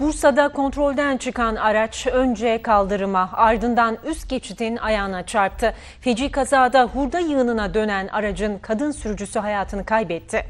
Bursa'da kontrolden çıkan araç önce kaldırıma ardından üst geçidin ayağına çarptı. Feci kazada hurda yığınına dönen aracın kadın sürücüsü hayatını kaybetti.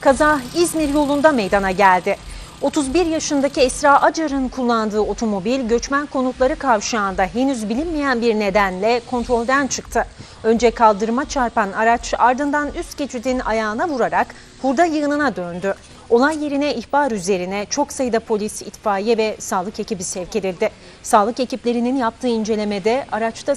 Kaza İzmir yolunda meydana geldi. 31 yaşındaki Esra Acar'ın kullandığı otomobil göçmen konutları kavşağında henüz bilinmeyen bir nedenle kontrolden çıktı. Önce kaldırıma çarpan araç ardından üst geçidin ayağına vurarak hurda yığınına döndü. Olay yerine ihbar üzerine çok sayıda polis, itfaiye ve sağlık ekibi sevk edildi. Sağlık ekiplerinin yaptığı incelemede araçta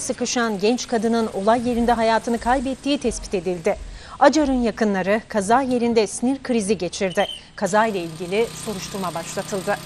sıkışan genç kadının olay yerinde hayatını kaybettiği tespit edildi. Acar'ın yakınları kaza yerinde sinir krizi geçirdi. Kazayla ilgili soruşturma başlatıldı.